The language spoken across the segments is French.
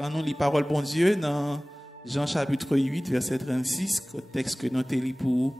On nous lit parole bon Dieu dans Jean chapitre 8, verset 36, le texte que nous avons pour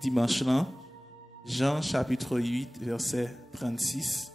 dimanche là. Jean chapitre 8, verset 36.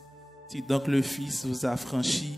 Si donc le Fils vous a franchi,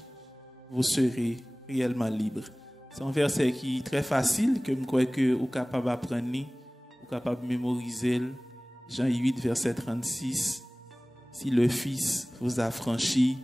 vous serez réellement libre. C'est un verset qui est très facile, que je crois que vous êtes capable d'apprendre, vous capable de mémoriser. Jean 8, verset 36. Si le Fils vous a franchi,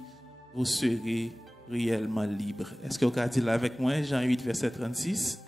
vous serez réellement libre. Est-ce que vous pouvez dire avec moi, Jean 8, verset 36?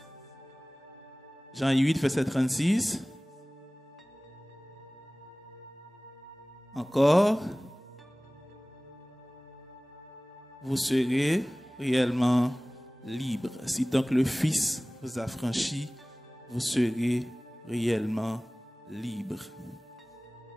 Jean 8, verset 36. Encore. Vous serez réellement libre. Si donc le Fils vous a franchi, vous serez réellement libre.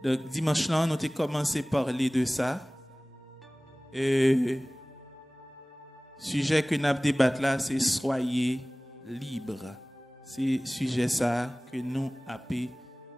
Donc, dimanche là, on a commencé à parler de ça. Et sujet que nous débattre là, c'est soyez libre. C'est sujet ça que nous avons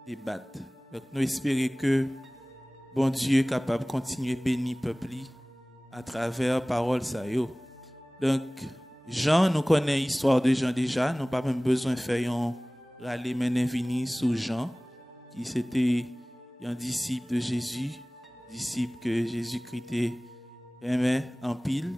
débattre. Donc, nous espérons que bon Dieu est capable de continuer à bénir le peuple à travers parole ça. Donc, Jean, nous connaissons l'histoire de Jean déjà. Nous n'avons pas même besoin de faire un râler maintenant sous Jean, qui c'était un disciple de Jésus, disciple que Jésus-Christ aimait en pile.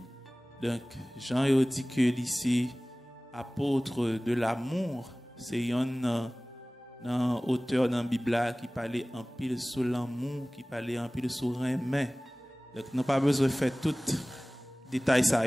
Donc, Jean a dit que lycée apôtre de l'amour, c'est un auteur dans la Bible qui parlait en pile sur l'amour, qui parlait en pile sur un mais. Donc, nous pas besoin de faire tout détail ça.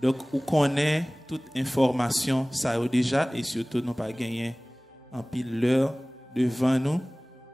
Donc, on connaît toute information ça déjà et surtout, nous pas gagné en pile l'heure devant nous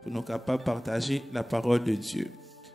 pour nous capables de partager la parole de Dieu.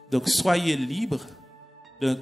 Donc, soyez libres. Donc,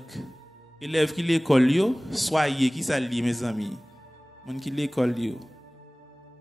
élèves qui l'école, soyez, qui ça mes amis? Mon qui l'école,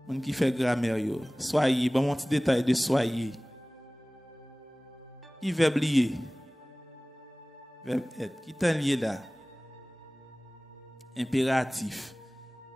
mon qui fait grammaire, soyez, bon, mon petit détail de soyez. Qui veut oublier? Verbe être. Qui t'en lié là? Impératif.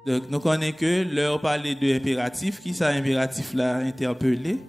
Donc, nous connaissons que l'heure parler de impératif. Qui ça impératif là? Interpellé?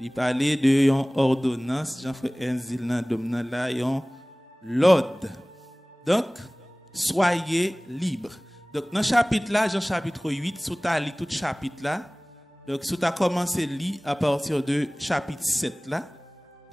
Il parlait de une ordonnance, Jean-Frère Enzil dans là, l'ordre. Donc, soyez libres. Donc, dans le chapitre là, Jean chapitre 8, si tu as lu tout le chapitre là, donc tu as commencé à lire à partir de chapitre 7 là,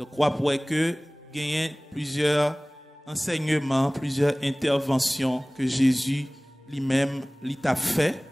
donc, crois pour que gagner plusieurs enseignements, plusieurs interventions que Jésus lui-même t'a fait.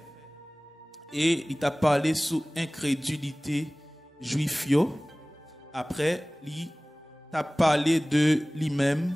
Et il t'a parlé sous incrédulité juif Après, il t'a parlé de lui-même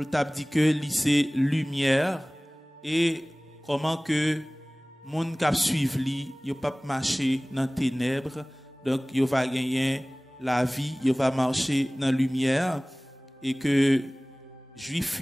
pour t'a dit que c'est lumière et comment que monde qui suivre lui, il pas marcher dans ténèbres, donc il va gagner la vie, il va marcher dans lumière. Et que juif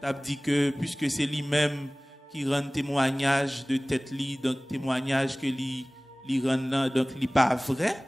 t'a dit que puisque c'est lui-même qui rend témoignage de tête donc témoignage que lui li rend là donc li pas vrai.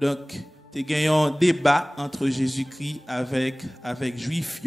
Donc, tu as un débat entre Jésus-Christ avec, avec Juif.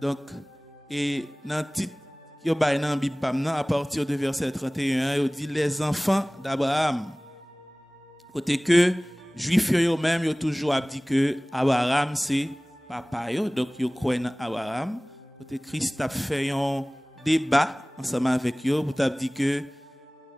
Donc, et dans le titre, dans la Bible, à partir de verset 31, il dit les enfants d'Abraham. Côté que Juif eux-mêmes, ils ont toujours dit que Abraham c'est papa. Donc, ils croient dans Abraham. Côté Christ a fait un débat ensemble avec eux pour dire que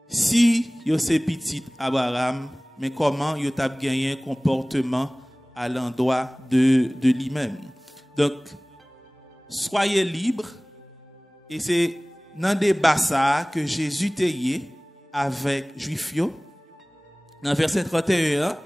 si yo c'est petit Abraham, mais comment il a gagné un comportement à l'endroit de, de lui-même. Donc, soyez libres, et c'est dans des débat que Jésus était avec Juifio. Dans verset 31,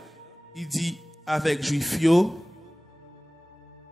il dit avec Juifio,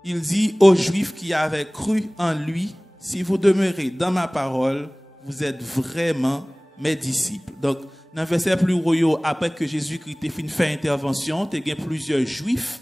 il dit aux Juifs qui avaient cru en lui, si vous demeurez dans ma parole, vous êtes vraiment mes disciples. Donc, dans le verset plus haut, après que Jésus-Christ ait fait intervention, il y a plusieurs juifs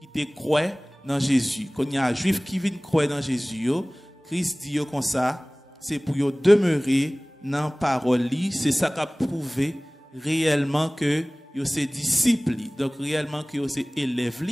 qui te croient dans Jésus. Quand il y a un juif qui vient croire dans Jésus, Christ dit comme ça, c'est pour demeurer dans la parole. C'est ça qui a prouvé réellement que vous êtes disciples. Donc réellement que vous êtes élèves.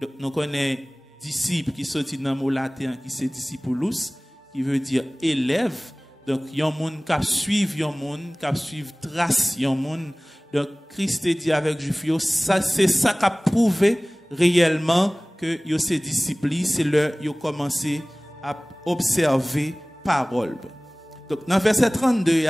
Donc nous connaissons disciples qui sont dans le mot latin qui c'est discipulus, qui veut dire élève. Donc, il y a un monde qui a un monde qui suivre trace, un monde. Donc, Christ dit avec Juifio, ça, c'est ça qui a prouvé réellement que yo ses disciples, c'est là ils ont commencé à observer parole. Donc, dans verset 32,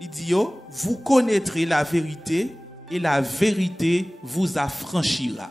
il dit, vous connaîtrez la vérité et la vérité vous affranchira.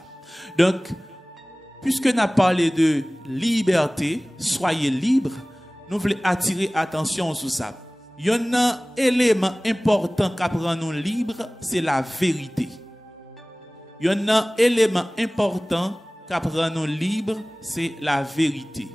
Donc, puisque avons parlé de liberté, soyez libres, nous voulons attirer attention sur ça. Il y a un élément important qui nous libres, c'est la vérité. Il y a un élément important qui rend nous libres, c'est la vérité.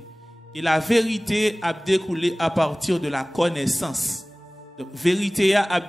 Et la vérité a découlé à partir de la connaissance. Donc, vérité a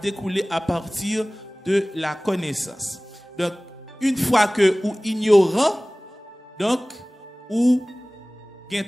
découlé à partir de la connaissance. Donc, une fois que ou ignorant, donc, ou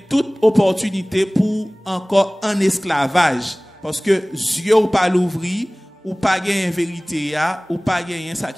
toute opportunité pour encore un esclavage. Parce que yeux ou pas l'ouvrir, ou pas gagner vérité, ou pas gagner ça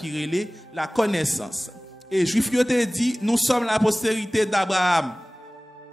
la connaissance. Et Juif te dit, nous sommes la postérité d'Abraham.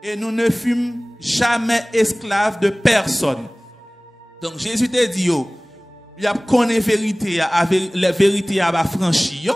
Et nous ne fûmes jamais esclaves de personne. Donc Jésus te dit, il a connaît vérité, la vérité a franchi,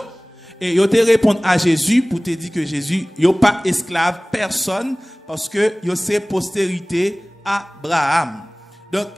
et yo te répond à Jésus pour te dire que Jésus, yo pas esclave personne, parce que yo c'est postérité Abraham. Donc,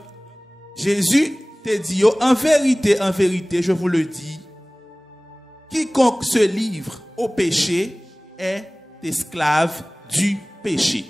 Jésus te dit, en vérité, en vérité, je vous le dis, quiconque se livre au péché est esclave du péché.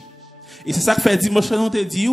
Et c'est ça que fait dimanche, on te dit,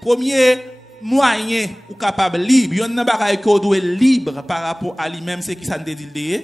premier moyen ou capable libre, il y a un doit libre par rapport à lui-même, c'est qui ça te dit,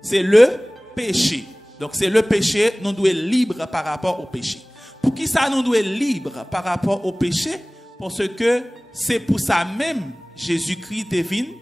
c'est le péché. Donc c'est le péché, nous doit libre par rapport au péché. Pour qui ça nous doit libre par rapport au péché? Parce que c'est pour ça même Jésus-Christ est venu,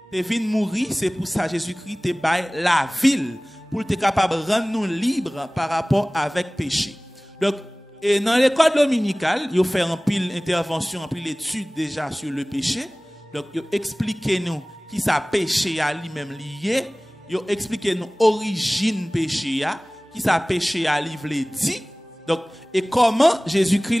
est venu mourir, c'est pour ça Jésus-Christ est la ville pour être capable de rendre nous libres par rapport avec péché. Donc et dans l'école dominicale, il fait un pile intervention, un pile étude déjà sur le péché. Donc, il expliquez nous qui ça péché à lui-même lié. Il expliqué nous origine péché qui ça péché à lui dit. Donc, et comment Jésus-Christ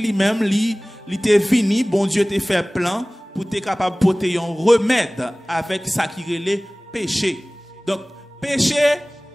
lui-même, lui, il était venu, bon Dieu t'a fait plan pour être capable de porter un remède avec ça qui relève péché. Donc, péché,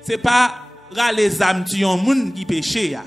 c'est pas les âmes du monde qui péché.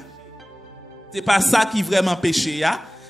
C'est pas ça qui vraiment péché.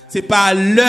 C'est pas le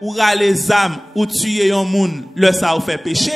ou les âmes ou tuer un monde, le ça ou fait péché.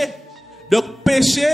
Donc, péché,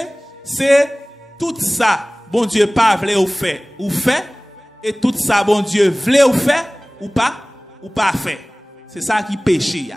c'est tout ça, bon Dieu pas voulait ou fait, ou fait, et tout ça, bon Dieu, voulait ou fait, ou pas, ou pas fait. C'est ça qui péché.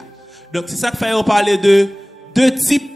Donc c'est ça que fait parler de deux types,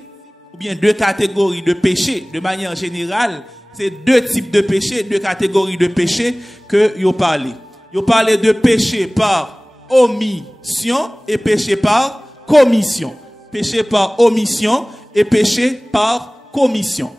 ou bien deux catégories de péché. De manière générale, c'est deux types de péché, deux catégories de péché que vous parlez. Vous parlez de péché par omission et péché par commission. Péché par omission et péché par commission.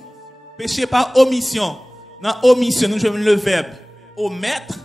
Péché par omission. Dans omission, nous jouons le verbe omettre.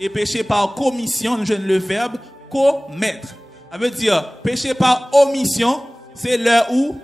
Et péché par commission, nous jouons le verbe commettre. Ça veut dire, péché par omission, c'est l'heure où,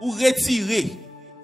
ou retirer.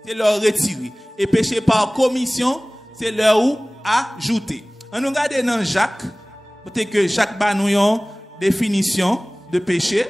C'est l'heure retirer. Et péché par commission, c'est l'heure où ajouter. On nous regarde dans Jacques, peut-être que Jacques une définition de péché.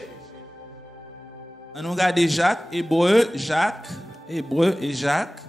On nous regarde Jacques, Hébreu, Jacques, Hébreu et Jacques.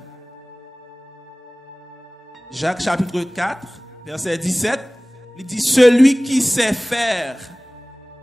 Jacques chapitre 4, verset 17, il dit, celui qui sait faire,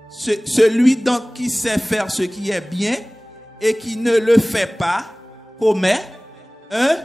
celui qui sait faire ce qui est bien et qui ne le fait pas, commet un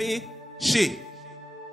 péché.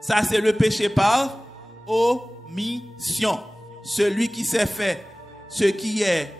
Ça, c'est le péché par omission. Celui qui sait faire ce qui est,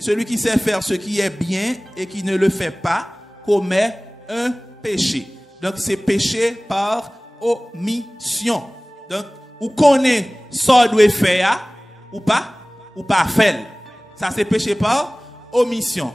celui qui sait faire ce qui est bien et qui ne le fait pas, commet un péché. Donc, c'est péché par omission. Donc, ou connaît ça doit faire ou pas, ou pas faire. Ça c'est péché par omission.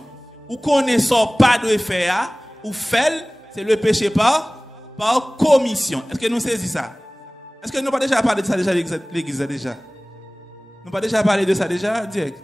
Ou connaît ça pas doit faire ou faire, c'est le péché par, par commission. Est-ce que nous saisissons ça? Est-ce que nous pas déjà parlé de ça déjà l'église déjà? Nous pas déjà parlé de ça déjà direct?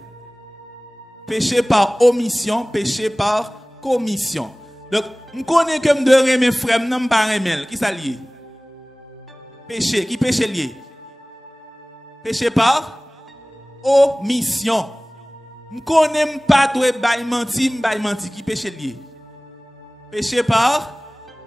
Péché par omission, péché par commission. Donc, je connais que je dois mes frères, je ne pas Qui ça lié? Péché. Qui péché lié? Péché par omission. Je connais pas de bail menti, bail. Qui péché lié? Péché par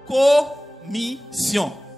commission.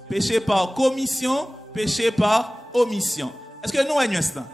Péché par commission, péché par omission. Est-ce que nous avons ça?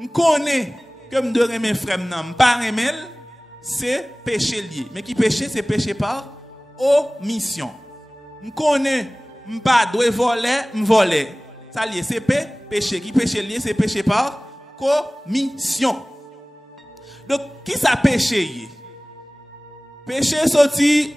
Je connais que je dois mes frères, pas c'est péché lié. Mais qui péché, c'est péché par omission. Je connais, je pas dois voler, je voler. Ça lié, c'est péché. Qui péché lié, c'est péché par commission. Donc, qui ça péché Péché sorti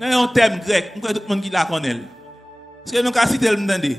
dans un terme grec. Je tout le monde qui la connaît. Est-ce que nous avons cité le monde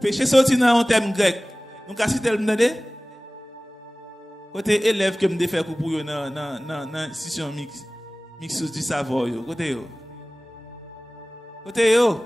Péché sorti dans un terme grec. Nous avons cité le monde Côté élève que me fait pour dans dans l'institution mix mix du savoir Côté yo. Côté yo.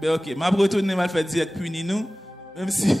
Ben OK, m'a retourner mal fait direct puni nous même si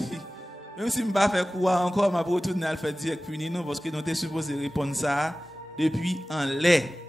même si me pas faire quoi encore m'a retourner al faire direct puni nous parce que nous sommes supposé répondre ça depuis en lait.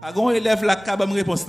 Pas grand élève là qui me réponse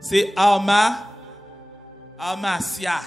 C'est arma armasia.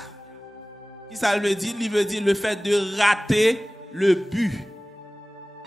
Qui ça veut dire Il veut dire le fait de rater le but.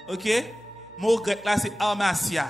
OK? Mot grec là c'est armasia.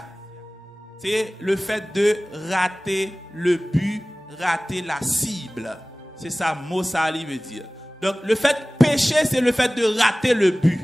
C'est le fait de rater le but, rater la cible. C'est ça mot ça veut dire. Donc le fait de pécher c'est le fait de rater le but.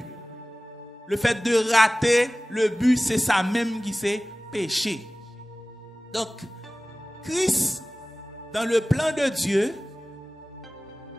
Le fait de rater le but, c'est ça même qui c'est péché. Donc, Christ, dans le plan de Dieu,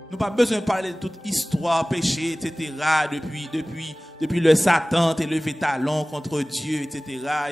nous pas besoin de parler de toute histoire, péché, etc. Depuis, le Satan est levé talon contre Dieu, etc.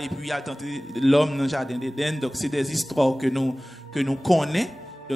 Et puis il a tenté l'homme dans le jardin d'Éden. Donc c'est des histoires que nous, connaissons,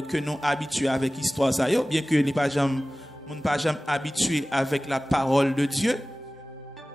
que nous habitués avec l'histoire ça, bien que nous jamais, pas jamais habitués avec la parole de Dieu.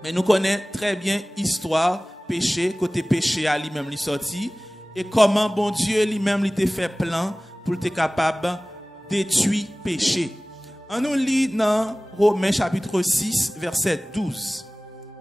Mais nous connaissons très bien l'histoire, péché, côté péché à lui-même lui sorti, et comment bon Dieu lui-même lui fait plan pour être capable détruire péché. On nous lit dans Romains chapitre 6, verset 12.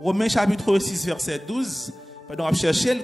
Romains chapitre 6, verset 12. Pardon,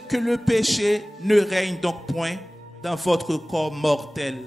que le péché ne règne donc point dans votre corps mortel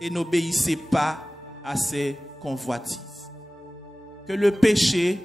et n'obéissez pas à ses convoitises. Que le péché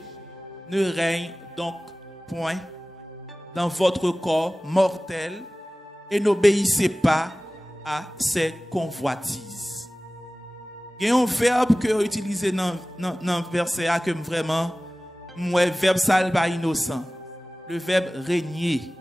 ne règne donc point dans votre corps mortel et n'obéissez pas à ses convoitises. Il y a un verbe que utilisé dans le verset A que vraiment, moi, verbe salva innocent. Le verbe régner.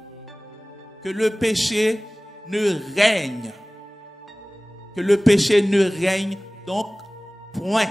Que le péché ne règne. Que le péché ne règne donc point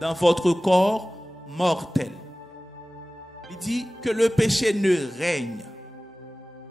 dans votre corps mortel. Il dit que le péché ne règne.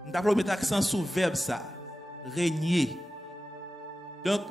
Nous avons mettre accent sur le verbe ça. Régner. Donc,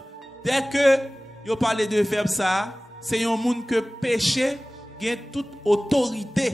dès que vous parlez de verbe ça, c'est un monde que péché gagne toute autorité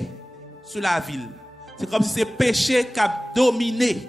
sur la ville. C'est comme si c'est péché qui a dominé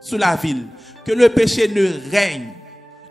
sur la ville. Que le péché ne règne.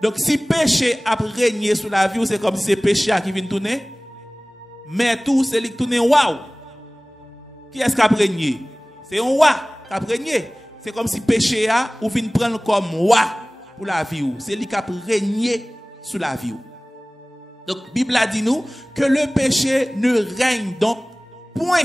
Donc, si péché a régné sur la ville, c'est comme si c'est péché qui vient tourner. Mais tout, c'est qui tourne waouh. Qui est-ce qui a régné C'est un roi qui a régné. C'est comme si péché a ou vient prendre comme roi pour la vie. C'est lui qui a régné sur la vie. Donc, la Bible a dit nous que le péché ne règne donc point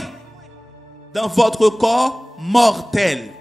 dans votre corps mortel.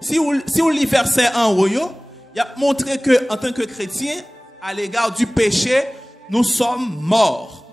Si vous, si vous lisez verset en haut, il a montré que en tant que chrétien, à l'égard du péché, nous sommes morts.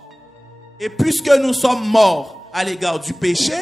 Et puisque nous sommes morts à l'égard du péché,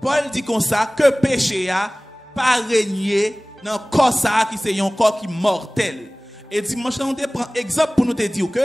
Paul dit comme ça que péché a pas régné dans le corps qui c'est un corps qui est mortel. Et dimanche, on prend exemple pour nous te dire que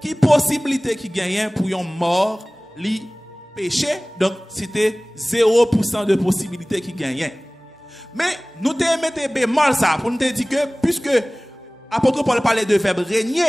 qui possibilité qui gagne pour un mort li péché? Donc c'était 0% de possibilité qui gagne. Mais nous te mettons mal ça pour nous te dire que puisque apôtre Paul parlait de verbe régner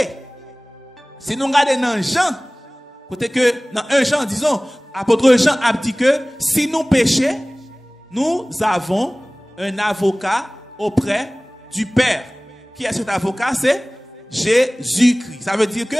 si nous regardons dans Jean côté que dans un Jean disons apôtre Jean a dit que si nous péchons, nous avons un avocat auprès du Père. Qui est cet avocat? C'est Jésus-Christ. Ça veut dire que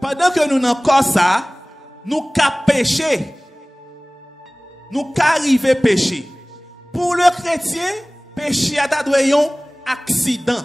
pendant que nous n'avons pas ça, nous qu'à pécher. Nous qu'à arriver pécher. Pour le chrétien, péché a un accident.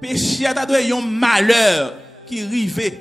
Péché a un malheur qui arrive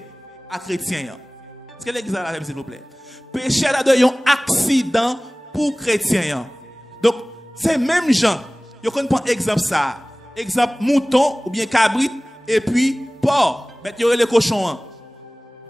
à chrétien. Est-ce que l'exemple s'il vous plaît? Péché a un accident pour chrétien. Donc, c'est même gens, vous connaissez exemple ça. Exemple mouton ou bien cabrit et puis porc. Mais il y aurait le cochon.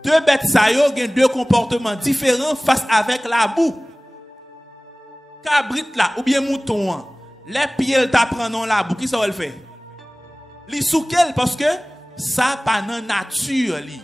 Deux bêtes ça ont deux comportements différents face avec la boue. cabrit là, ou bien mouton, hein, les pieds t'apprennent là, pour qui ça le faire? Li? Parce que ça pas dans nature li.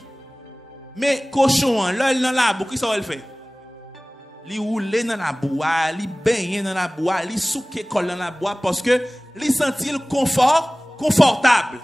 Mais cochon, hein, là, dans la pour qui ça va le faire? Li roule dans la bois, li baigner dans la bois, li souke colle dans la bois parce que li sentit confort, confortable.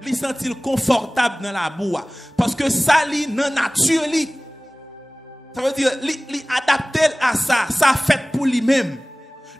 Li sentit confortable dans la bois parce que ça li dans nature li. Ça veut dire li, li adapté à ça, ça fait pour lui-même.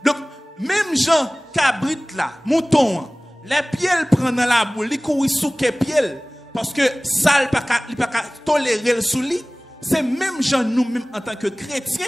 Donc même Jean cabrit là, mouton, les pieds prennent dans la boue, li couru sous les pieds parce que ça il pas pas tolérer sous lui c'est même gens nous-mêmes en tant que chrétiens,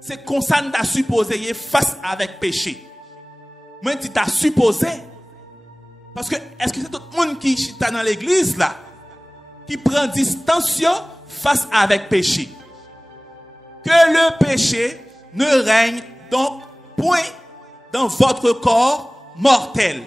c'est qu'on s'en a supposé face avec péché. Moi, tu t'as supposé. Parce que, est-ce que c'est tout le monde qui est dans l'église là, qui prend distance face avec péché? Que le péché ne règne donc point dans votre corps mortel.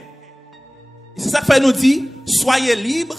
C'est ça que nous dit, soyez libres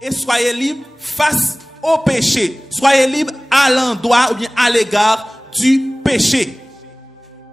et soyez libres face au péché. Soyez libres à l'endroit ou bien à l'égard du péché.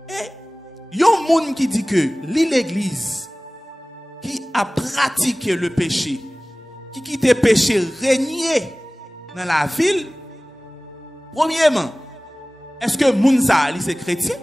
Et il qui dit que l'église qui a pratiqué le péché, qui quitte le péché régné dans la ville, premièrement, est-ce que Mounza, c'est chrétien?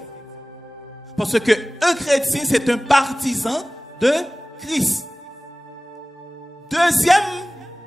Parce que un chrétien, c'est un partisan de Christ. Deuxième,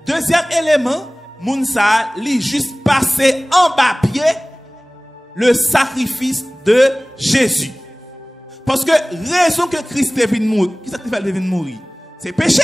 deuxième élément, Mounsa lit juste passer en bas pied le sacrifice de Jésus. Parce que raison que Christ est venu mourir, qui est venu mourir C'est péché.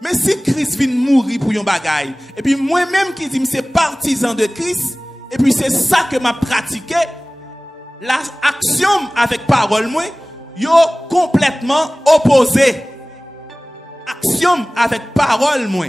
Mais si Christ vient mourir pour un bagaille, et puis moi-même qui dis c'est partisan de Christ, et puis c'est ça que m'a pratiqué, l'action avec parole moi, yo complètement opposé. Action avec parole moi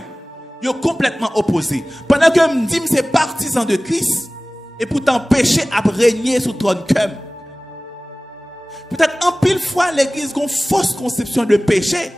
sont complètement opposés. Pendant que je dis c'est partisan de Christ, et pourtant péché a régné sous trône. Peut-être en pile fois l'église a une fausse conception de péché.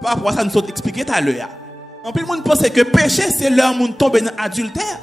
Par rapport à ça, nous sommes expliqué tout à l'heure. En pile monde pense que péché, c'est leur monde tombe dans adultère.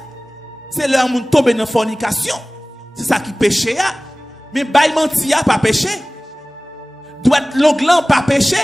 C'est leur monde tombe dans fornication. C'est ça qui péché. Mais bail menti pas péché. Doit l'onglan pas péché.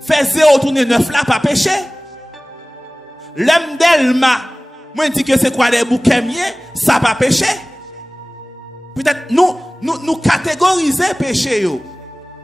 Faire zéro tourner neuf là pas péché. L'homme d'Elma, moi dis que c'est quoi les bouquets ça pas péché. Peut-être nous, nous, nous catégoriser péché. Yo.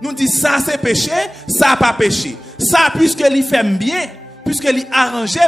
Nous disons ça c'est péché, ça pas péché. Ça puisque il fait bien, puisque il arrange,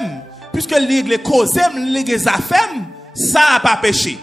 puisque il cause, il les affaires, ça pas péché.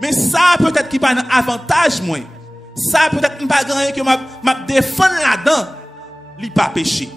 Mais ça peut-être qui pas un avantage moi. Ça peut-être pas grand que m'a défendre là-dedans, il pas péché.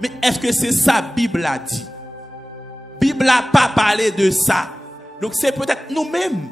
Mais est-ce que c'est ça Bible a dit? Bible n'a pas parlé de ça. Donc c'est peut-être nous-mêmes.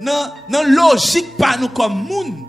Non, non logique pas nous comme monde.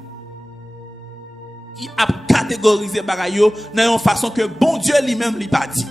Il a catégorisé bagayo dans une façon que bon Dieu lui-même lui pas dit.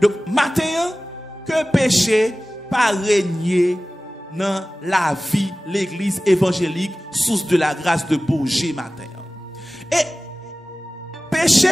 Donc matin que péché pas régner dans la vie l'église évangélique source de la grâce de Bourget matin. Et péché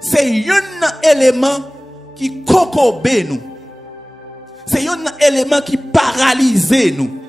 c'est un élément qui cocobe nous c'est un élément qui paralyse nous.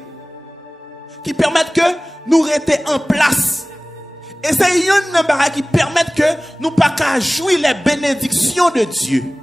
Qui permet que nous restions en place. Et c'est un élément qui permet que nous pas jouir les bénédictions de Dieu.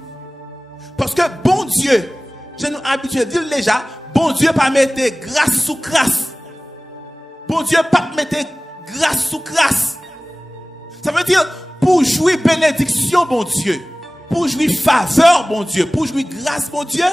Parce que bon Dieu, je nous habitué à dire déjà, bon Dieu pas mettre grâce sous grâce. Bon Dieu pas mettre grâce sous grâce. Ça veut dire pour jouir bénédiction, bon Dieu. Pour jouir faveur, bon Dieu. Pour jouir grâce, bon Dieu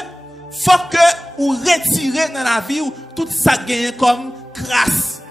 faut que vous retirez dans la vie tout ça gagne comme grâce.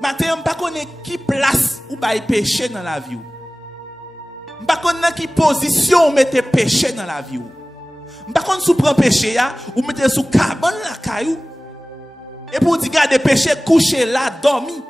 Maintenant, je ne sais pas qui place ou bail péché dans la vie. Je ne sais pas qui position ou mettez péché dans la vie. Je ne sais pas si vous prenez péché ou mettez sous carbone la caillou. Et pour dire garder péché couché là dormi.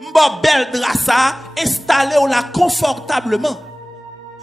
M'ba belle drassa installé là confortablement.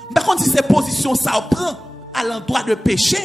Je ne sais pas si c'est position ça prend à l'endroit de péché.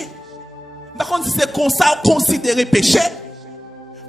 Par contre, c'est comme ça, considérer péché.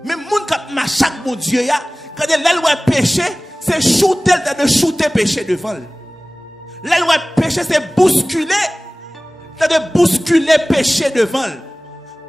Mais moun qui marche mon Dieu, quand a péché, c'est shooter, de shooter péché devant. La péché, c'est bousculer, de bousculer péché devant.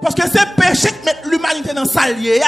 Parce que c'est péché qui met l'humanité dans sa liée.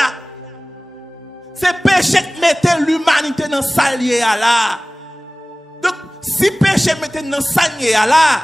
C'est péché qui mettait l'humanité dans sa là. Donc, si péché mettait dans sa là,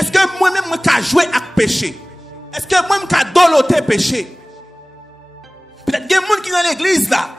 est-ce que moi-même, je peux jouer avec péché? Est-ce que moi-même, je peux doloter péché? Peut-être qu'il y a des gens qui sont dans l'église là,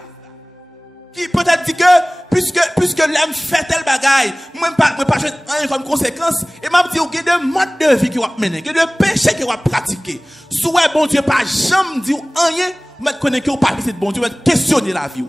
qui peut-être dit que, puisque, puisque l'homme fait tel bagaille, moi, je ne pas rien comme conséquence, et m'a dit, il y a des modes de vie qui vont mener, il y a des péchés qui vont pratiquer. Soit bon Dieu, pas jamais dit rien, mais connaît que vous pas de bon Dieu, mais questionner la vie.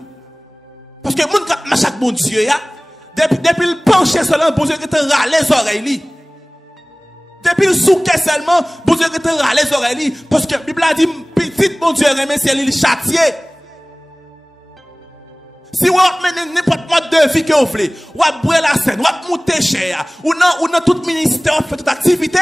Parce que moun quand chaque bon Dieu depuis depuis le pencher seulement bon Dieu qui te râle les oreilles Depuis le souquet seulement, bon Dieu te râle les parce que la Bible a dit petit bon Dieu remet il. Si vous menez n'importe vie que vous voulez, vous boire la scène, vous monter cher, ou dans ou tout ministère, fait toute activité.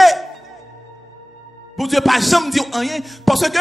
Bon Dieu pas jamais dire rien parce que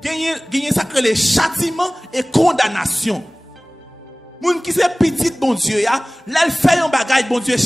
gagner gagner ça châtiments et condamnation. Moun qui c'est petit bon Dieu là il fait un bagage bon Dieu.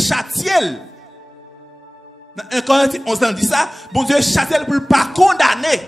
Dans 1 Corinthiens 11 dit ça, bon Dieu châtiel pour pas condamner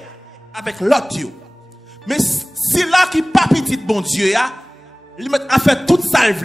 avec l'autre Mais si là qui pas petit bon Dieu ya, il met à faire toute salve.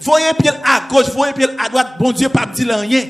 Voyez pied à gauche, voyez pied à droite, bon Dieu pas dit rien.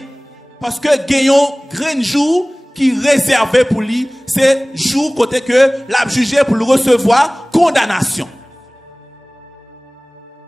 Parce que gagnons grand jour qui réservé pour lui, c'est jour côté que l'a jugé pour le recevoir condamnation.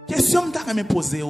Question que je me poser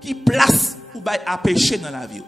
qui place ou à pécher dans la vie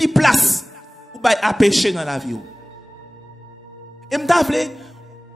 Qui place ou à pécher dans la vie Et voulais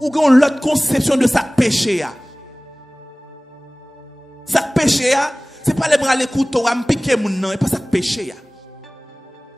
ou une l'autre conception de sa péché Sa péché c'est pas les bras les couteaux à me piquer mon nom et pas ça péché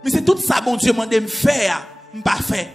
mais c'est tout ça, bon Dieu m'a dit faire, me pas faire.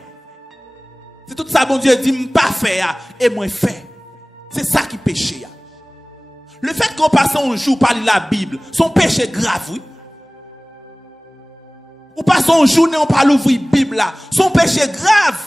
C'est tout ça, bon Dieu dit me pas faire et moi faire. C'est ça qui péché. Le fait qu'on passe un jour par la Bible, son péché grave, oui. Ou passe un jour, on parle ouvrir Bible son péché grave.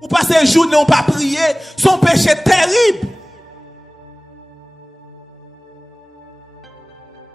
Ou passe un jour, on pas prier, son péché terrible.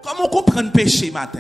Comment on comprend le péché matin?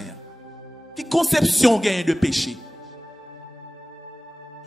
Qui conception gagne de péché?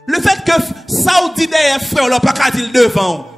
Le fait que Saoudi derrière frère, on pas qu'à dire devant.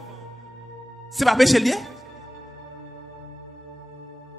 C'est pas péché lié?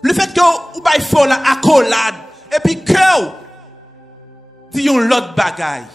Le fait que avez fait la accolade et puis que dit l'autre bagaille.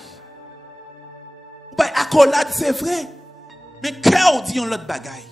Vous avez accolade, c'est vrai. Mais que dit l'autre bagaille.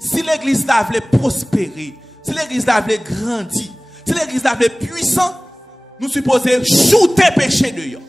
Si l'église voulait prospérer, si l'église voulait grandir, si l'église est puissant, nous supposons shooter péché de yo.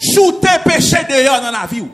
Shooter péché de yo dans la vie.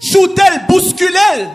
Shooter, bousculer.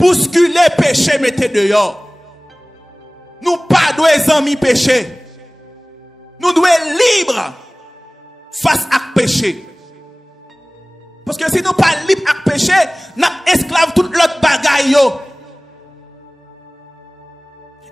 Bousculer péché, mettez de yo. Nous pas deux amis péché. Nous devons être libres face à péché. Parce que si nous pas libres à péché, nous esclaves toute l'autre bagaille.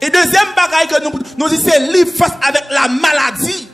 Et deuxième bagaille que nous, nous disons, c'est livre face avec la maladie.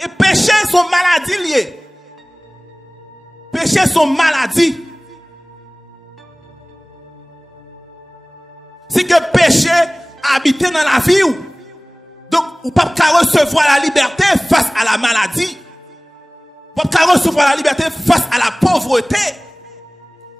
Et péché sont maladie liées. Péché sont maladie. Que péché habite dans la vie. Donc, pouvez pas recevoir la liberté face à la maladie. Pouvez pas recevoir la liberté face à la pauvreté.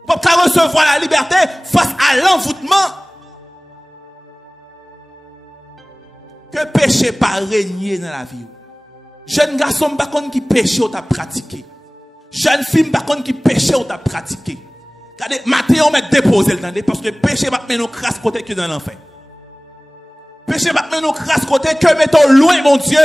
Pouvez pas recevoir la liberté face à l'envoûtement. que péché pas régner dans la vie. Jeune garçon pas contre qui péché ou t'a pratiqué. Jeune fille pas contre qui péché ou t'a pratiqué. Regardez, matin on met déposer le parce que péché va mettre nos crasse côté que dans l'enfer. Péché va mettre nos crasse côté que mettons loin mon Dieu.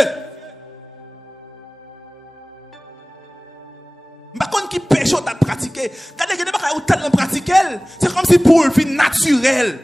Par contre, qui péché t'a pratiqué? Regardez, n'y a pas de pratiquer. C'est comme si pour une vie naturelle.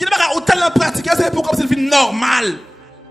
Il n'est pas autant pratiquer, c'est pour comme s'il vient normal.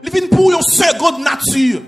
Il vient pour une seconde nature.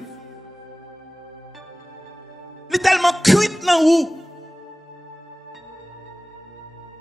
Il est tellement cuit dans vous.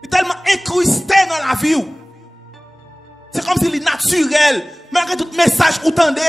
Il est tellement incrusté dans la vie. C'est comme s'il est naturel. Malgré tout message ou tendez,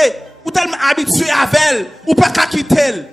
ou tellement habitué avec elle, ou pas qu'à quitter elle.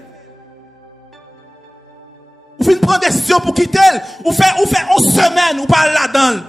Ou fin prendre décision pour quitter elle, ou faire, ou faire une semaine, ou pas là-dedans.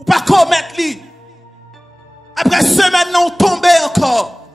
Ou pas commettre lui. Après semaine, on tombe encore.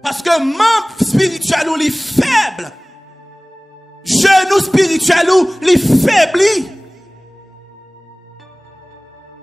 Parce que membre spirituel ou faible. Genou spirituel ou les faibli.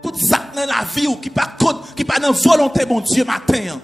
Tout ça dans la vie ou qui pas qui pas dans volonté mon Dieu matin.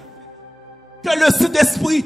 Que le Saint-Esprit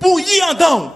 bouillit en dedans.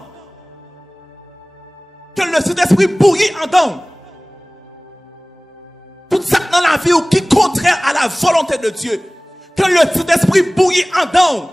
Que le Saint-Esprit bouillit en dedans. Tout ça dans la vie ou qui est contraire à la volonté de Dieu. Que le Saint-Esprit bouillit en dedans.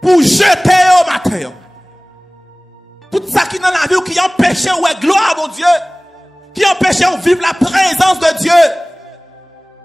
Pour jeter au matin. Tout ça qui est dans la vie ou qui empêche ouais gloire mon Dieu. Qui empêche de vivre la présence de Dieu.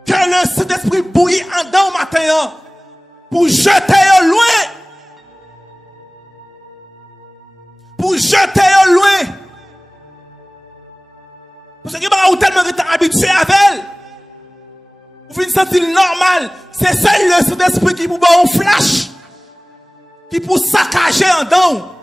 Que le Saint-Esprit bouillit en dedans matin. Pour jeter loin. Pour jeter loin. Parce que vous tellement habitué avec elle. Vous vous sentir normal. C'est seul le Saint-Esprit qui vous un flash. Qui pour saccager en dedans.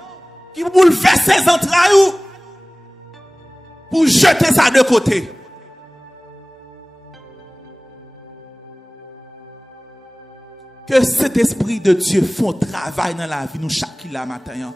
Qui faire ses entrailles. Pour jeter ça de côté. Que cet esprit de Dieu font travail dans la vie, nous chaque matin.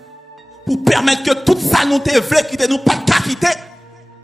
Pour permettre que tout ça nous te qui nous pas quitter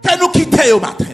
que nous quitter au matin.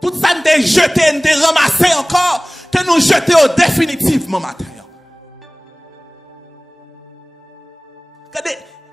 Tout ça nous jeté, nous ramassé encore, que nous jeter au définitivement matin.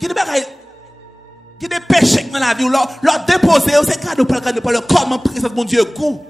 Il y a des péchés dans la vie, leur, leur déposer, c'est quand nous parlons de parler comment présence mon Dieu goût.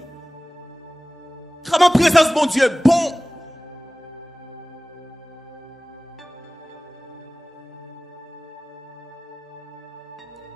Comment présence mon Dieu bon.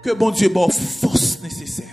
Que bon Dieu bon force nécessaire.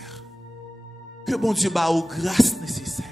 Que bon Dieu bat aux grâce nécessaire.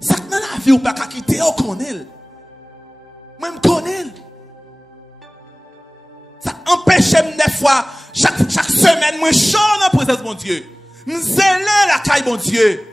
Ça dans la vie ou pas qu'à quitter, on connaît. Même fois, chaque, chaque semaine, moi, je dans la présence mon Dieu. Je la caille, mon Dieu.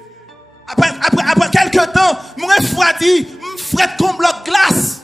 Après, après, après quelques temps, je refroidi, je frette comme bloc glace.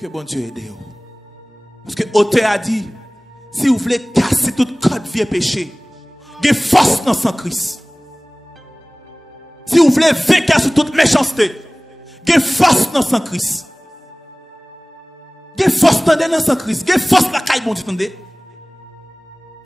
Que bon Dieu aide vous. Parce que l'auteur a dit, si vous voulez casser toute code vieux péché, il force dans son Christ. Si vous voulez vaincre sur toute méchanceté, il force dans son Christ. Il force dans son Christ. Il force la caille, bon Dieu, attendez.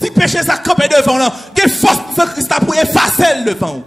Si péché ça campe devant là, il force dans son Christ pour effacer le devant.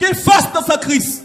Il force dans son Christ.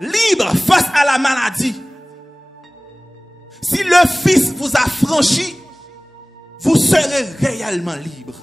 libre face à la maladie. Si le Fils vous a franchi, vous serez réellement libre.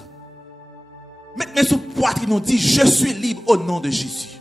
Maintenant, ce poitrine nous dit, je suis libre au nom de Jésus.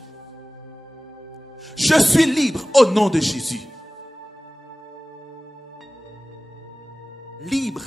Je suis libre au nom de Jésus. Libre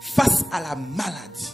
face à la maladie.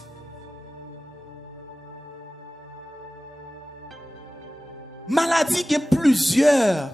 Maladie, y a plusieurs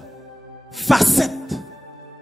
facettes.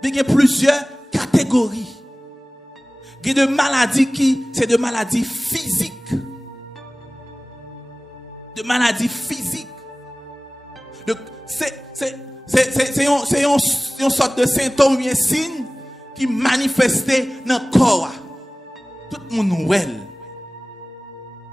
Il y a plusieurs catégories. Il y a des maladies qui, c'est des maladies physiques. De maladies physiques. C'est une, sorte de symptôme, un signe qui manifestait dans le corps. Tout le monde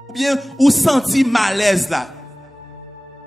Ou bien, ou senti malaise là.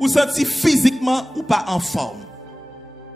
Ou senti physiquement ou pas en forme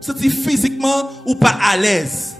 senti physiquement ou pas à l'aise.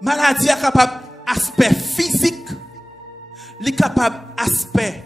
Maladie est capable aspect physique, est capable aspect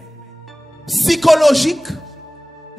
psychologique,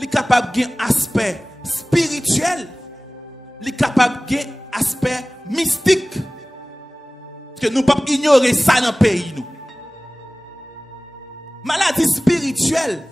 est capable d'un aspect spirituel, est capable d'un aspect mystique. Parce que nous ne pouvons pas ignorer ça dans le pays. Nous. Maladie spirituelle,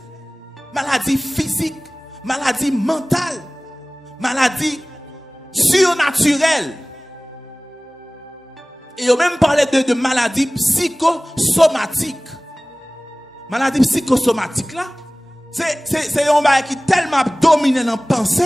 maladie physique, maladie mentale, maladie surnaturelle. Et on même parlé de, de maladie psychosomatique. Maladie psychosomatique là, c'est un bail qui tellement dominé dans la pensée.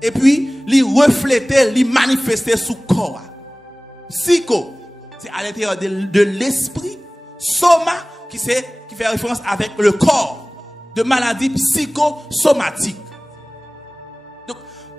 Et puis, il refléter, il manifester sous corps. Psycho, c'est à l'intérieur de, l'esprit. Soma, qui, qui fait référence avec le corps. De maladie psychosomatique.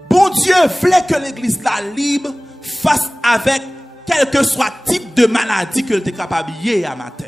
Bon Dieu voulait que l'église la libre face avec quel que soit type de maladie que tu es capable à matin.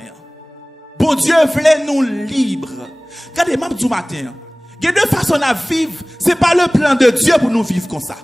Dieu voulait nous libres. Regardez-moi du matin. Il y a deux façons à vivre. Ce n'est pas le plan de Dieu pour nous vivre comme ça.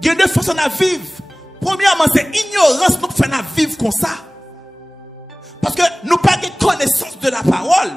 Il y a deux façons à vivre. Premièrement, c'est ignorance nous fait vivre comme ça. Parce que nous pas connaissance de la parole.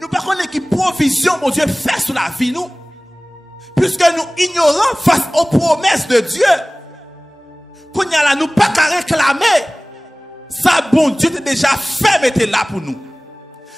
Nous pas connaissons qui provision mon Dieu fait sur la vie nous. Puisque nous ignorons face aux promesses de Dieu. Qu'on y a là, nous pas qu'à réclamer. Ça, bon Dieu t'a déjà fait, mais là pour nous.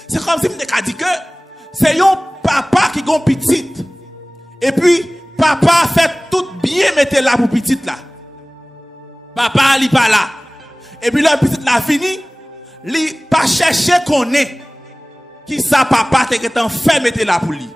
C'est comme si je dit que c'est un papa qui est petite. Et puis, papa fait tout bien, mettez là pour petite là. Papa, il pas là. Et puis, la petite là fini, il pas chercher qu'on est. Qui ça, papa, t'es en fait, mettez là pour lui.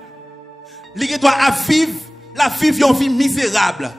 Il doit vivre, la vivre une vie misérable.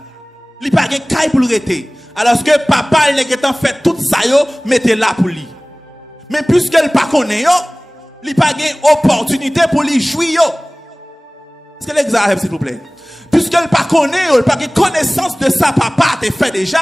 Il pas de caille pour le rester. Alors que papa, il est en fait tout ça, mettez là pour lui. Mais puisqu'elle pas connaît, il n'a pas d'opportunité pour lui jouir. Est-ce que l'exemple, s'il vous plaît? Puisqu'elle ne pas connaît, elle pas connaissance de sa papa, t'es fait déjà.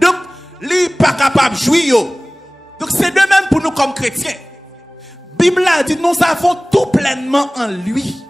Donc, n'est pas capable de jouir. Donc, c'est de même pour nous comme chrétiens. Bible a dit, nous avons tout pleinement en lui.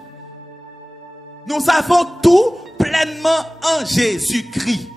Nous avons tout pleinement en Jésus-Christ.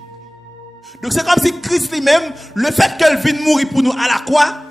Donc c'est comme si Christ lui-même, le fait qu'elle vienne mourir pour nous à la croix,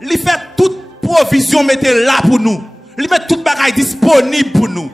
il fait toute provision, mettez là pour nous. Il met toute bagaille disponible pour nous.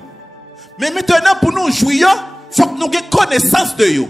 Mais maintenant, pour nous jouir, il faut que nous ayons connaissance de vous.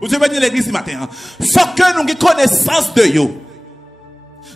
Vous devez venir l'église ce matin. Il hein? faut que nous ayons connaissance de vous.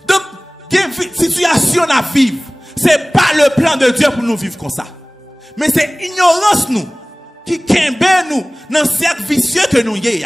Donc, une situation à vivre. Ce n'est pas le plan de Dieu pour nous vivre comme ça. Mais c'est ignorance nous qui kembe nous dans le cercle vicieux que nous y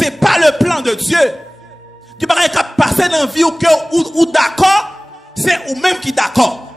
n'est pas le plan de Dieu. Qui paraît passer dans la vie ou, ou, d'accord, c'est ou même qui d'accord.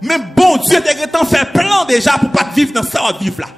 Mais bon Dieu, t'es fait plan déjà pour pas vivre dans ça vivre là.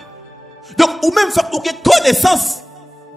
Donc, ou même faire connaissance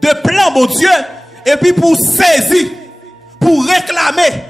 de plan, mon Dieu, et puis pour saisir, pour réclamer.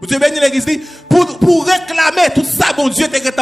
Vous avez béni l'église pour, pour réclamer tout ça, bon Dieu, t'es fait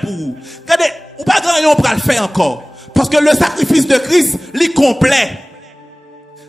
pour vous. Regardez, ou pas grand chose pour le faire encore. Parce que le sacrifice de Christ, il complet.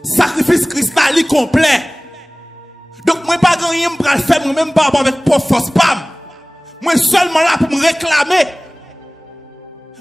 Sacrifice il complet. Donc, moi, pas chose pour le faire, moi, même pas avec pour force, pam. Moi, seulement là pour me réclamer.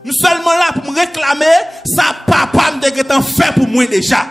Suis seulement là pour me réclamer, ça papa me fait pour moi déjà.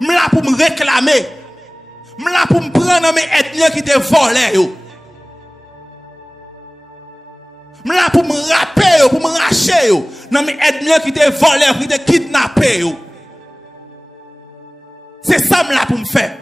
Suis là pour me réclamer. Suis là pour me prendre mes ethnies qui te volé. Je suis là pour me rapper, pour me racher. Dans mes ethnies qui te volé, qui te kidnappé. C'est ça là pour me faire.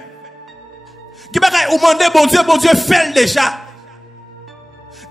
Qui va demander, bon Dieu, bon Dieu, fait déjà.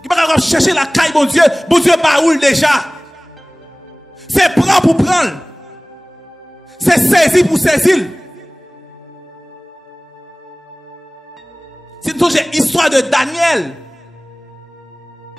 Qui va chercher la caille, bon Dieu, bon Dieu, baoule déjà. C'est prendre pour prendre. C'est saisir pour saisir. C'est toujours l'histoire de Daniel.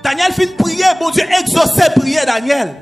Daniel finit prier, bon Dieu exaucé prier Daniel.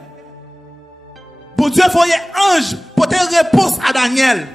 Bon Dieu voyait ange pour te réponse à Daniel.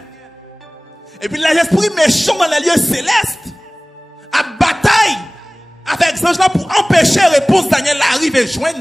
Et puis l'esprit méchant dans les lieux célestes, à bataille avec ces là pour empêcher la réponse Daniel d'arriver et joindre.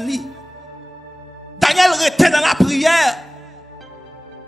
Daniel était dans la prière.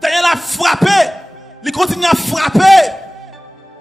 Daniel a frappé. Il continue à frapper.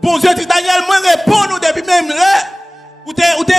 Bon Dieu dit, Daniel, moi réponds depuis même là. Ou t'es, ou t'es?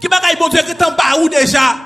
Qui bagaille bon Dieu qui est en bas déjà?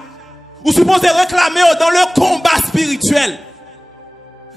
Ou supposez réclamer dans le combat spirituel.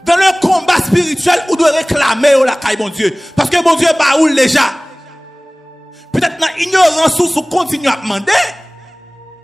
Dans le combat spirituel, ou doit réclamer la caille bon Dieu? Parce que bon Dieu baoule déjà. Peut-être dans l'ignorance ou continue à demander.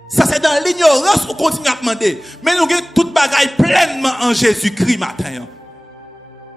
Ça, c'est dans l'ignorance qu'on continue à demander. Mais nous avons toute bagaille pleinement en Jésus-Christ matin.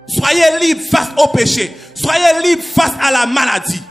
Soyez libres face au péché. Soyez libres face à la maladie.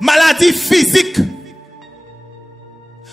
Maladie physique.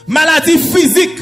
Maladie physique.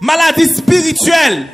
Maladie spirituelle.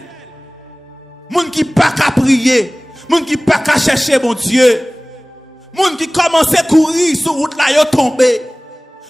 Moun qui pas qu'à prier. Moun qui pas qu'à chercher mon Dieu. Moun qui commence à courir sur route là, yo tombé.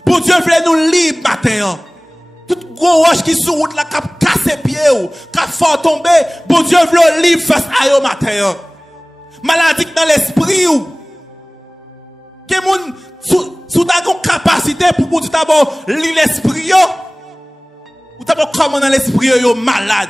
Bon Dieu voulait nous libres matin. Tout gros roche qui sur route là, qui pieds ou, qui fort tomber, bon Dieu veut le livre face à eux matin. Maladie dans l'esprit moun, sous, sous ta capacité pour lire l'esprit Ou comment dans l'esprit yo malade.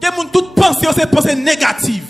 Que moun toute pensée c'est pensée négative.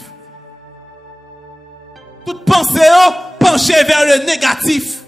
Toute pensée penché vers le négatif.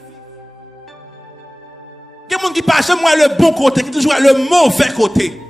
Des gens qui pas jamais le bon côté, qui toujours le mauvais côté.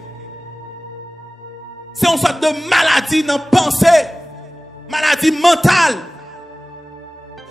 C'est une sorte de maladie dans la pensée, maladie mentale.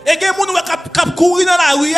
Et des gens qui courent dans la rue,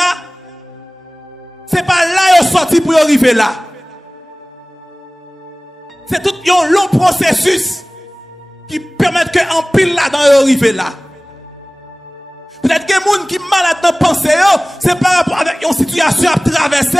c'est pas là qu'ils sont sortis pour arriver là. C'est tout un long processus qui permet qu'en pile là dans arriver là. Peut-être que gens qui sont malades dans pensée, c'est par rapport avec une situation à traverser,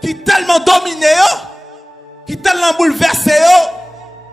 qui tellement dominée, qui tellement bouleversée,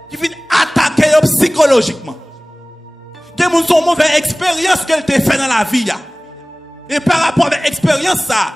qui vient attaquer psychologiquement. Que gens ont mauvaise expérience qu'elle t'a fait dans la vie. Et par rapport à l'expérience, ça,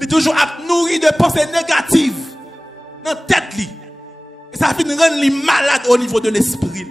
il est toujours nourri de pensées négatives dans la tête. Et ça finit rendre malade au niveau de l'esprit.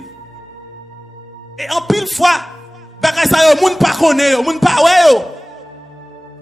Et en pile fois, bagay ça yo moun pas connaît moun pas ouais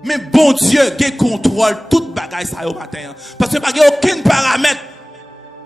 mais bon Dieu qui contrôle tout bagay ça yo matin parce que pas aucun paramètre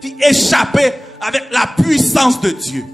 qui échappe avec la puissance de Dieu.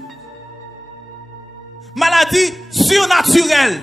Maladie surnaturelle.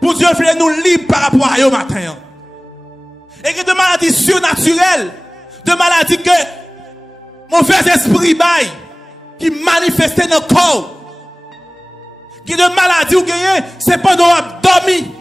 Pour Dieu voulait nous libres par rapport à yo matin et que de maladies surnaturelles de maladies que mauvais esprit bail qui manifestait dans le corps qui de maladie ou gagné, c'est pendant qu'on dormi.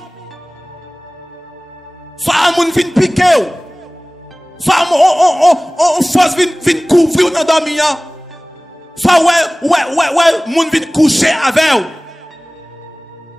Soit un monde vient piquer, soit on, on, on, on force vient couvrir dans dormi. Soit ouais, ouais, ouais, ouais, monde vient coucher avec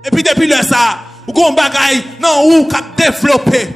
Et puis depuis le ça, ou qu'on bagaille, non, ou cap développé.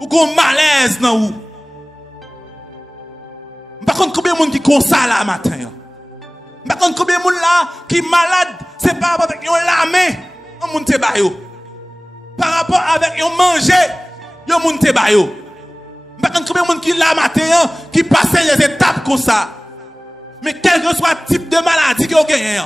Ou qu'on malaise, non, ou. Par contre, combien de monde qui comme ça là matin? Par contre, combien de monde là qui malade c'est par rapport avec un lamé, un monde te bayo. Par rapport avec un manger, un monde te bayo. Mais quand combien de monde qui l'a matin, qui passe les étapes comme ça? Mais quel que soit le type de maladie que vous gagnez,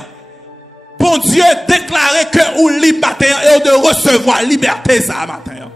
bon Dieu déclarer que vous libre matin et de recevoir liberté ça matin.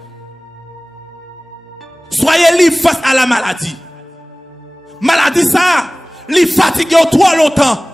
Soyez libre face à la maladie. Maladie ça, les fatigué trop longtemps.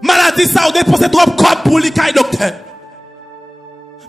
Maladie ça, on dépense trop de pour lui, docteur.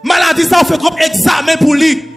Maladie ça, on fait trop examen pour lui.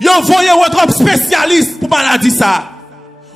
Yon voyez un trop spécialiste pour maladie ça.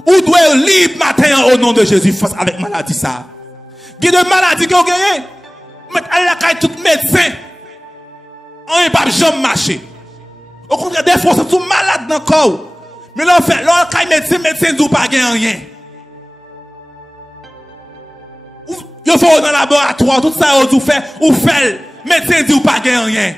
Ou doit libre matin au nom de Jésus face avec maladie ça. Il y a des maladies qui ont gagné. Mais elle a tout médecin. On n'est pas jamais marché. Au contraire, des fois, c'est tout malade dans le corps. Mais là, fait, là, quand médecin, médecin ne pas rien. Yo faut dans le laboratoire, tout ça, vous fait, ou fait, médecin dit ou pas rien.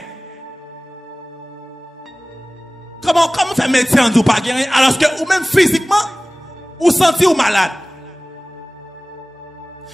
Comment, comment fait médecin dit ou pas rien, alors que, ou même physiquement, ou senti ou malade?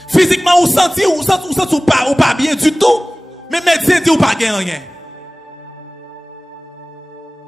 Physiquement, ou senti, ou senti, ou senti ou pas, ou pas bien du tout, mais médecin dit ou pas rien.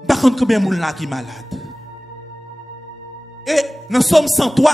Par contre, combien de gens là qui? Et nous sommes sans toi.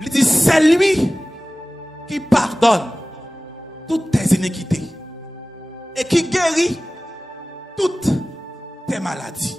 Il dit, c'est lui qui pardonne toutes tes iniquités et qui guérit toutes tes maladies.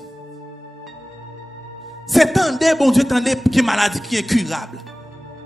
C'est un des bon Dieu, tendez qui maladie qui est curable.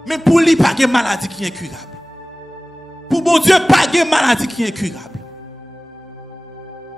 Mais pour lui, pas de maladie qui est curable. Pour bon Dieu, pas de maladie qui est curable.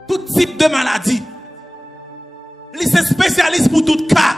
Tout type de maladie. Il est spécialiste pour tout cas.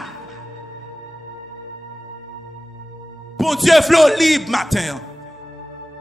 Bon Dieu, flot libre matin.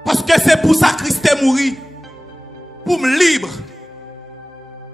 Parce que c'est pour ça que Christ est mort. Pour me libre.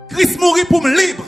Christ mourit pour me libre.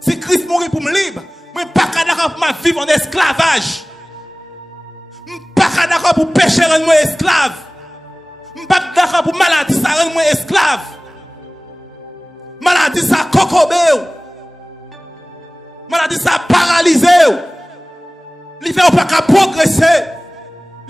Si Christ mourit pour me libre, je ne suis pas d'accord pour vivre en esclavage. Je ne suis pas d'accord pour pécher rendre moi esclave. Je ne suis pas d'accord pour maladie ça rendre moi esclave. Maladie ça cocobé. Maladie ça paralysé. Fait pas progresser.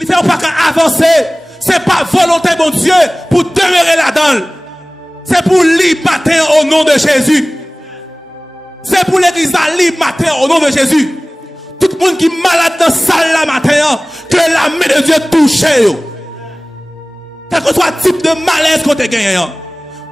Il fait pas avancer c'est pas volonté de Dieu pour demeurer là-dedans. C'est pour libre matin au nom de Jésus. C'est pour l'église libre matin au nom de Jésus. Tout le monde qui est malade dans la salle là matin, que la main de Dieu touche. Quel que soit le type de malaise tu as gagné.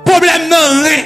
Problème non rien.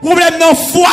Problème non foie.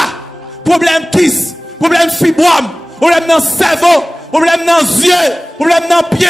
Problème kiss. Problème fibrome. Problème dans cerveau. Problème dans yeux. Problème dans pied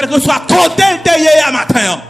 quel que soit côté à matin.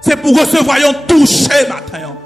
C'est pour recevoir un toucher matin.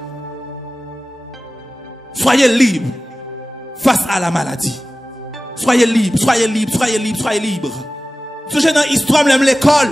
Soyez libre face à la maladie. Soyez libre, soyez libre, soyez libre, soyez libre. Si j'ai dans l'histoire, même l'école.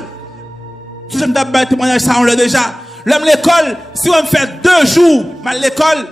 Si j'ai un témoignage, ça on l'a déjà. L'homme l'école, si on me fait deux jours, à l'école,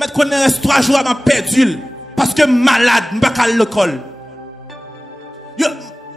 je connais trois jours à ma perdu. Parce que malade, je ne pas à l'école.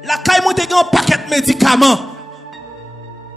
La caille monte un paquet de médicaments.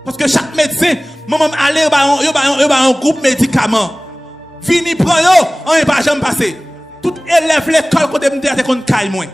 Parce que chaque médecin, maman il un groupe médicaments. Fini prend yo, on n'est pas jamais passé. Tout élève l'école quand me dire qu'on caille moins.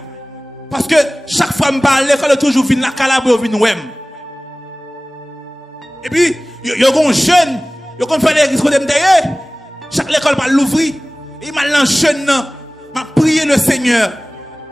Parce que chaque fois que je parle l'école toujours vient la calabre vient ouais. Et puis il y a un jeune, il y a fait des risques de me Chaque école va l'ouvrir. Et m'a jeune m'a prié le Seigneur.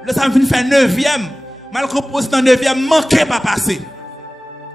Le ça me fait neuvième. Mal proposé dans neuvième, manqué pas passer.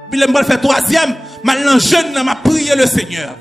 Puis le fait troisième, mal jeune m'a prié le Seigneur.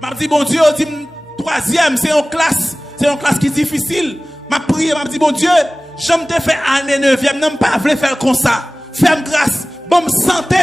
M'a dit bon Dieu, troisième, c'est une classe, c'est une classe qui est difficile. M'a prié, m'a dit bon Dieu, je me fait année neuvième, non pas faire comme ça. Fais grâce, bonne santé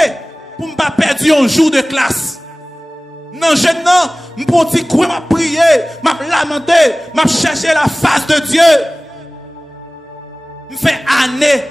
pour ne pas perdre un jour de classe. Non, je non, pour dire quoi m'a prié, m'a lamenté, m'a cherché la face de Dieu. Je fais année,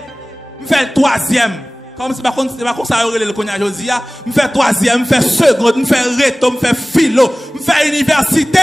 je fais troisième. Comme si c'est pas le connaît Josia, je fais troisième, je fais seconde, je fais réto, je fais philo, je fais université.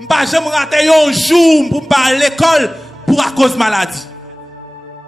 Je pas jamais rater un jour pour pas à l'école pour à cause de maladie.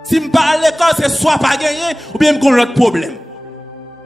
Si je pas à l'école, c'est soit pas gagné ou bien je l'autre problème.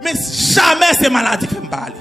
Mais jamais c'est maladie qui me parle.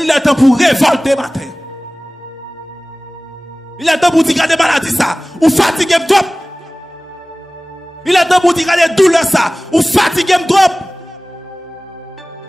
Il a temps pour révolter matin. Il a temps pour dire, regardez maladie ça. Ou fatigué trop. Il a temps pour dire, regardez douleur ça. Ou fatigué trop.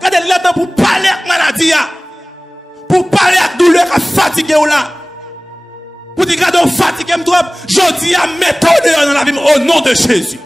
Il a temps pour parler avec maladie. Pour parler avec douleur, fatigué ou. Pour dire, regardez, fatigué trop. Je dis à méthode dans la vie au nom de Jésus.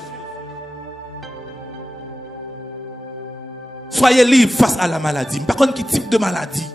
Soyez libre face à la maladie. Par contre, quel type de maladie?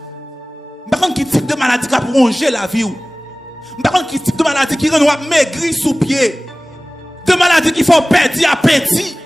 Par contre, quel type de maladie qui a prolongé la vie Par contre, quel type de maladie qui rend maigri sous pied? De maladies qui font perdre appétit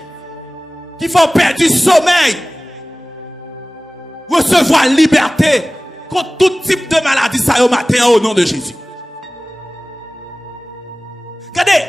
Qui font perdre sommeil Recevoir liberté contre tout type de maladie ça au matin au nom de Jésus. Regardez,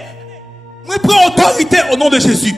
je prends autorité au nom de Jésus.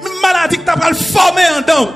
Une maladie qui t'a formé en dedans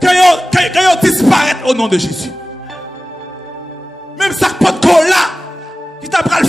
que ils disparaissent au nom de Jésus. Même ça pas de là, qui t'a le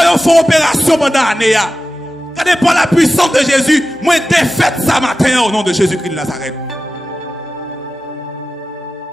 pour voir faire opération pendant l'année. Regardez pour la puissance de Jésus, moi défaite ça matin au nom de Jésus-Christ de Nazareth.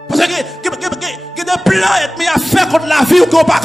Parce que a des plans à faire contre la vie qu'on ne pas.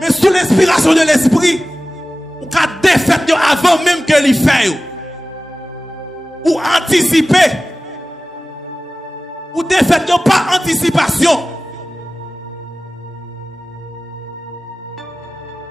Mais sous l'inspiration de l'esprit, ou qu'à défaite avant même que les fait ou anticiper ou défaite pas anticipation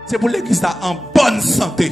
c'est pour l'église en bonne santé.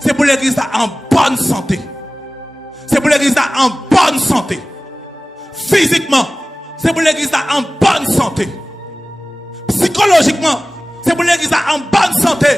C'est pour l'église en bonne santé. C'est pour l'église en bonne santé. Physiquement c'est pour l'église en bonne santé. Psychologiquement c'est pour l'église en bonne santé.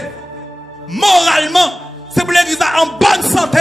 Moralement, c'est pour l'église en bonne santé.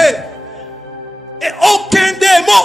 Et aucun démon,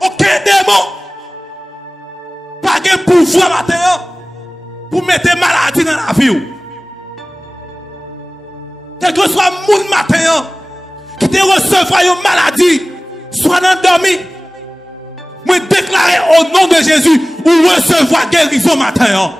aucun démon, pas de pouvoir matin pour mettre maladie dans la vie. Quel que soit le matin qui te recevra une maladie, soit endormi. Moi déclarer au nom de Jésus ou recevoir guérison matin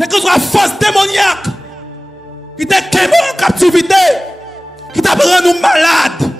c'est que soit force démoniaque qui t'a quémé en captivité, qui t'a rendu nous malades,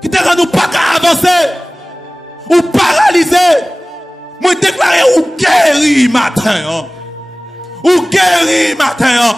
qui t'a rendu pas qu'à avancer, ou paralysé. Moi déclarer ou guéri matin. Hein. Ou guéri matin. Hein.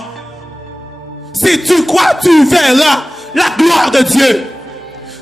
Si tu crois, tu verras la gloire de Dieu.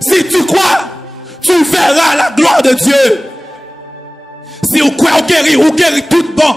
Si tu crois, tu verras la gloire de Dieu. Si vous croyez, ou guéri, ou guéri tout bon.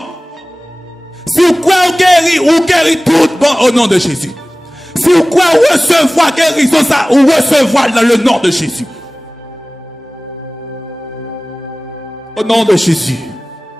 Si vous croyez guérir, vous guérir tout bon au nom de Jésus. Si vous croyez recevoir guérison, ça, ou recevoir dans le nom de Jésus. Au nom de Jésus,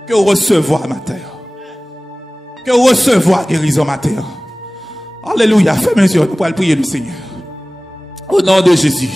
que recevoir matin. Que recevoir guérison matin. Alléluia. Fermez les yeux. Nous allons prier le Seigneur. Au nom de Jésus.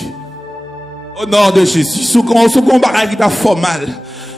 Au nom de Jésus. Sous qu'on barrage qui t'a fait mal.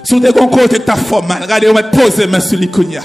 Sous des côté qui t'a fait mal. Regardez, on va poser main sur l'icônia.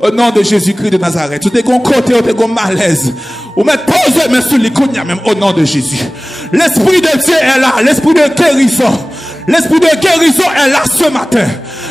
Au nom de Jésus-Christ de Nazareth. Sous des côté, on te malaise. On va poser main sur l'icônia même au nom de Jésus. L'Esprit de Dieu est là. L'Esprit de guérison. L'esprit de guérison est là ce matin.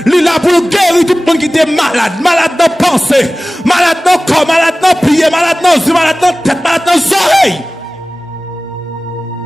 Il là pour guérir tout le monde qui était malade. Malade dans pensée, malade dans corps, malade dans pied, malade dans yeux, malade dans tête, malade dans oreilles.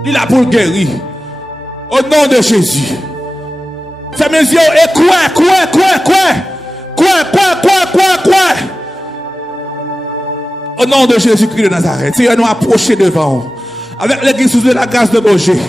Il là pour guérir. Au nom de Jésus. Fais mes yeux et quoi, quoi, quoi, quoi. Quoi, quoi, quoi, quoi, quoi. Au nom de Jésus-Christ de Nazareth. Seigneur, nous approcher devant. Avec l'église de la grâce de Boger.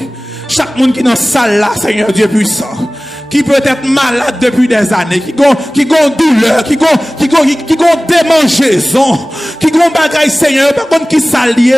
Chaque monde qui est dans la salle là, Seigneur Dieu puissant, qui peut être malade depuis des années, qui a qui douleur, qui a qui qui, qui démangeaison, qui a bagaille Seigneur, par contre qui s'allie.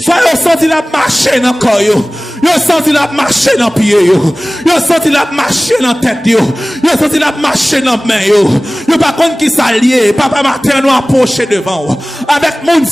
Soyez senti la marcher dans le corps. Yo senti la marcher dans pied yo. Yo senti la marcher dans tête yo. Yo senti la marcher dans main yo. Yo contre qui s'allie, papa matin nous approcher devant avec moun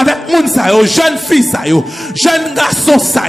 avec moun jeune fille sa jeune garçon sa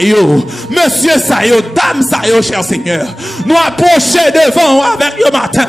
monsieur sa dame sa cher Seigneur. Nous approcher devant avec yo matin.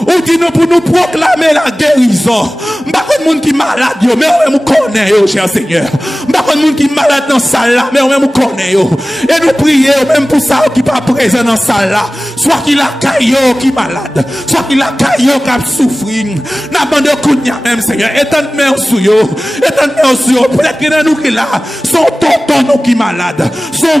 Ou dit nous pour nous proclamer la guérison. M'pa contre moun qui malade yo, mais on même cher Seigneur. M'pa contre moun malade dans salle là, mais on même connaît yo. Et nous prions même pour ça qui pas présent dans la salle là. Soit qu'il a caillou qui malade, soit qu'il a caillou qui a souffrir. N'a pas de kounya même Seigneur. Étends main sur yo. Étends main sur yo. Peut-être que nous qui là, son tonton nous qui malade, son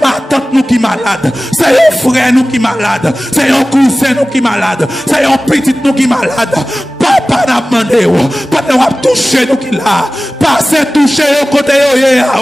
ma tante nous qui malade, c'est un frère nous qui malade, c'est un cousin nous qui malade, c'est un petit nous qui malade. Papa n'a demandé, papa n'a touché nous qui là. Passez toucher au côté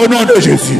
au nom de Jésus.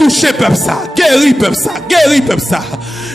Touchez peuple ça. Guéris peuple ça. Guéris peuple ça.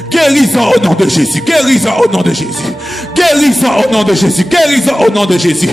Guérison au nom de Jésus. Guérison au nom de Jésus. Guérison au nom de Jésus. Guérison au nom de Jésus.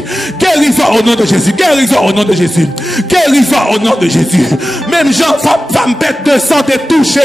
Guérison au nom de Jésus. Guérison au nom de Jésus. Guérison au nom de Jésus. Même gens, femme, bête de santé touchée.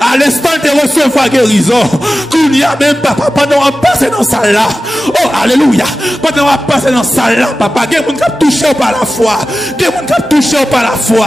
À l'instant de recevoir guérison. Qu'il n'y a même pas, papa, nous on passe dans salle là. Oh, alléluia. Pendant on va passer dans salle là, papa, gens qui touché par la foi. Il y a qui touché par la foi.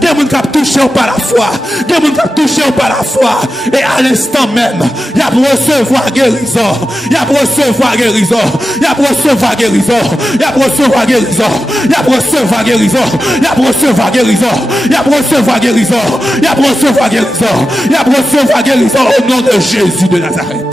Il y a qui touché par la foi. Gens qui touché par la foi. Et à l'instant même, il y a recevoir guérison. Il y a recevoir guérison. Il y a recevoir guérison. Il y a pour recevoir guérison. Il a recevoir guérison. Il a recevoir guérison. Il a recevoir guérison. Il a recevoir guérison. Il a recevoir guérison au nom de Jésus de Nazareth.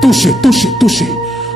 Touchez, touchez, touchez.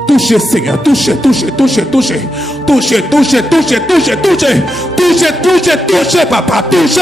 Touchez, Seigneur. Touchez, touchez, touchez, touchez. Touchez, touchez, touchez, touchez, touchez. Touchez, touchez, touchez, papa. Touchez.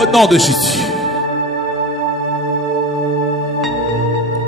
Au nom de Jésus.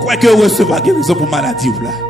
Quoi que recevoir guérison pour maladie ou là.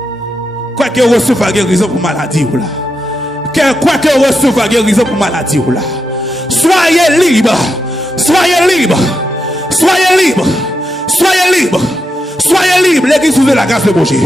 Quoi que recevoir guérison pour maladie ou là. Quoi que recevoir guérison pour maladie ou là. Soyez libre. Soyez libre. Soyez libre. Soyez libre. Soyez libre, l'église de la grâce de Dieu.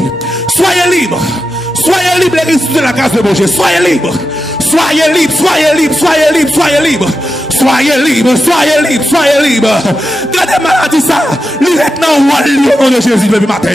Soyez libre. Soyez libre, l'église de la grâce de Dieu. Soyez libre. Soyez libre, soyez libre, soyez libre, soyez libre. Soyez libre, soyez libre, soyez libre. Gardez maladie ça. Li dans Wally au nom de Jésus depuis matin.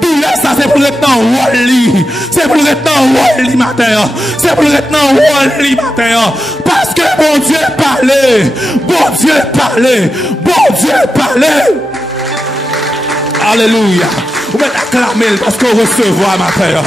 Douleur ça c'est pour dans Wally. C'est pour dans Wally matin. C'est pour dans Wally matin. Parce que bon Dieu parlait. Bon Dieu parlait. Bon Dieu parlait. Alléluia. Vous pouvez acclamer parce qu'on recevoir matin.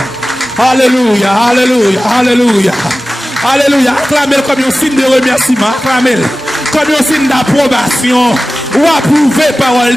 Alléluia, alléluia, alléluia. Alléluia. Acclamez comme un signe de remerciement. Acclamez comme un signe d'approbation. Ou approuver parole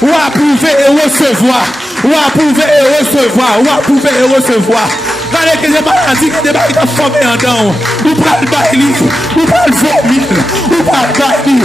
Ou approuver et recevoir. Ou approuver et recevoir. Ou approuver et recevoir. Gade ke se malazi ki de bayi ka fome an dan Ou pral bayi li Ou pral vomil Ou pral bayi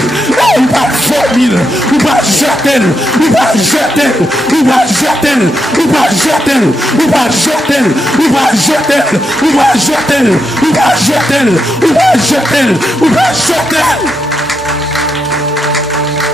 Ou pral vomil Ou pral jatel Ou pral jatel Ou pral jatel Ou pral jatel Ou pral jatel Ou pral jatel Ou pral jatel Ou pral jatel Ou pral jatel Ou pral jatel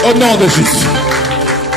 Au nom de Jésus.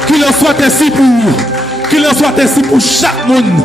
Qu'il en soit ainsi pour, qu'il en soit ainsi pour chaque monde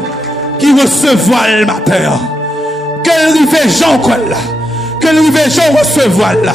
qui recevoir le matin. Que rive Jean quoi là. Que rive Jean recevoir là.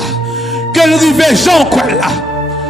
Que rive Jean quoi là.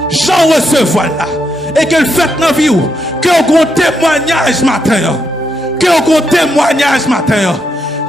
Jean recevoir là. Et qu'elle fait dans vie. Que un témoignage matin. Que on témoignage matin.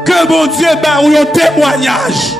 Que bon Dieu ba un témoignage.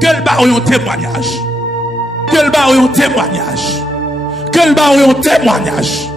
Que le ba un témoignage. Que le ba un témoignage. Que le ba un témoignage.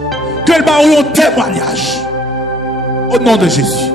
Que le ba un témoignage. Au nom de Jésus.